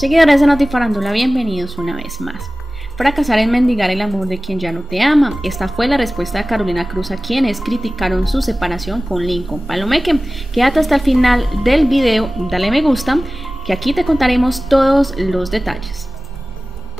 Seguidores de Notifarándula, bienvenidos una vez más. Fracasar en mendigar el amor de quien ya no te ama. Esta fue la respuesta de Carolina Cruz a quienes criticaron su separación con Lincoln Palomeque. Quédate hasta el final del video, dale me gusta, que aquí te contaremos todos los detalles.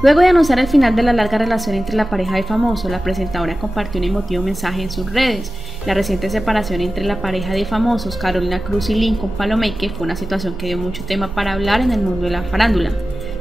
Luego de anunciar el final de la larga relación entre la pareja de famoso, la presentadora compartió un emotivo mensaje en sus redes. La reciente separación entre la pareja de famosos Carolina Cruz y Lincoln Palomeque fue una situación que dio mucho tema para hablar en el mundo de la farándula.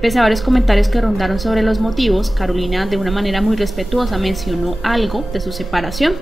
Pese a varios comentarios que rondaron sobre los motivos, Carolina de una manera muy respetuosa mencionó algo de su separación.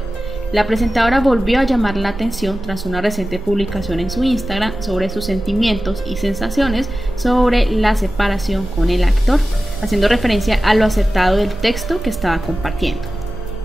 La presentadora volvió a llamar la atención tras una reciente publicación en su Instagram sobre sus sentimientos y sensaciones sobre la separación con el actor, haciendo referencia a lo acertado del texto que estaba compartiendo.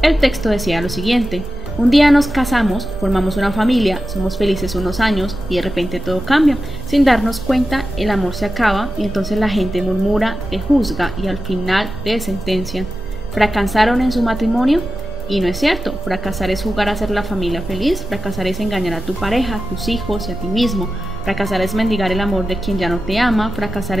El texto decía lo siguiente, un día nos casamos, formamos una familia, somos felices unos años y de repente todo cambia. Sin darnos cuenta, el amor se acaba y entonces la gente murmura, te juzga y al final te sentencian. ¿Fracasaron en su matrimonio? Y no es cierto, fracasar es jugar a ser la familia feliz, fracasar es engañar a tu pareja, tus hijos y a ti mismo, fracasar es mendigar el amor de quien ya no te ama, fracasar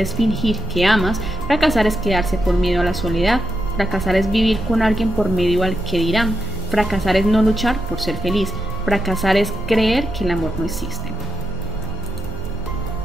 es fingir que amas, fracasar es quedarse por miedo a la soledad, fracasar es vivir con alguien por medio al que dirán, fracasar es no luchar por ser feliz, fracasar es creer que el amor no existe.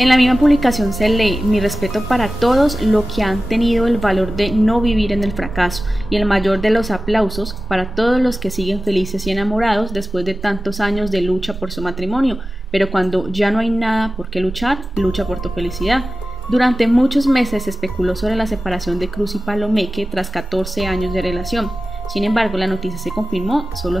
En la misma publicación se lee mi respeto para todos los que han tenido el valor de no vivir en el fracaso y el mayor de los aplausos para todos los que siguen felices y enamorados después de tantos años de lucha por su matrimonio, pero cuando ya no hay nada por qué luchar, lucha por tu felicidad. Durante muchos meses se especuló sobre la separación de Cruz y Palomeque tras 14 años de relación. Sin embargo, la noticia se confirmó solo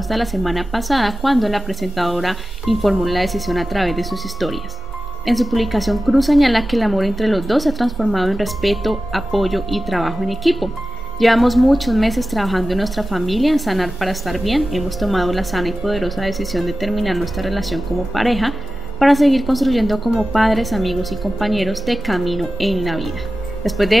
hasta la semana pasada cuando la presentadora informó la decisión a través de sus historias. En su publicación, Cruz señala que el amor entre los dos se ha transformado en respeto, apoyo y trabajo en equipo. Llevamos muchos meses trabajando en nuestra familia en sanar para estar bien. Hemos tomado la sana y poderosa decisión de terminar nuestra relación como pareja para seguir construyendo como padres, amigos y compañeros de camino en la vida. Después de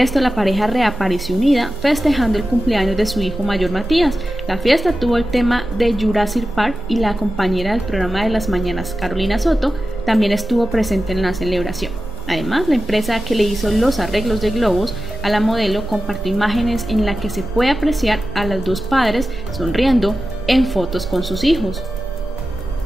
esto, la pareja reapareció unida, festejando el cumpleaños de su hijo mayor Matías. La fiesta tuvo el tema de Jurassic Park y la compañera del programa de las mañanas, Carolina Soto, también estuvo presente en la celebración. Además, la empresa que le hizo los arreglos de globos a la modelo compartió imágenes en las que se puede apreciar a los dos padres sonriendo en fotos con sus hijos.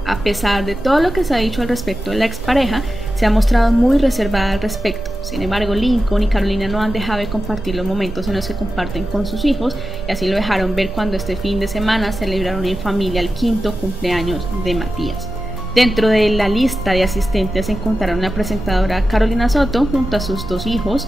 A pesar de todo lo que se ha dicho al respecto la expareja, se ha mostrado muy reservada al respecto. Sin embargo, Lincoln y Carolina no han dejado de compartir los momentos en los que comparten con sus hijos y así lo dejaron ver cuando este fin de semana celebraron en familia el quinto cumpleaños de Matías. Dentro de la lista de asistentes se encontraron la presentadora Carolina Soto junto a sus dos hijos,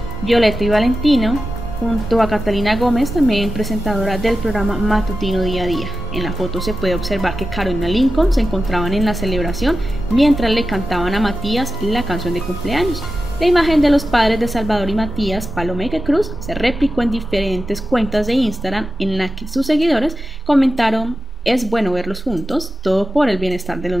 Violeta y Valentino, junto a Catalina Gómez, también presentadora del programa Matutino Día a Día. En la foto se puede observar que Carolina Lincoln se encontraban en la celebración mientras le cantaban a Matías la canción de cumpleaños. La imagen de los padres de Salvador y Matías Palomeque Cruz se replicó en diferentes cuentas de Instagram en las que sus seguidores comentaron es bueno verlos juntos, todo por el bienestar de los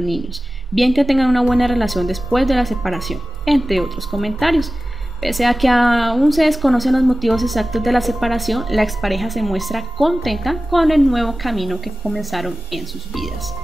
niños, bien que tengan una buena relación después de la separación, entre otros comentarios. Pese a que aún se desconocen los motivos exactos de la separación, la expareja se muestra contenta con el nuevo camino que comenzaron en sus vidas.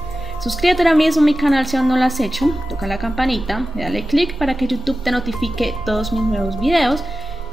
Suscríbete ahora mismo a mi canal si aún no lo has hecho, toca la campanita, dale click para que YouTube te notifique todos mis nuevos videos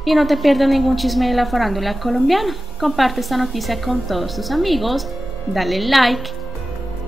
y no te pierdas ningún chisme de la farándula colombiana. Comparte esta noticia con todos tus amigos, dale like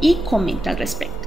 y comenta al respecto.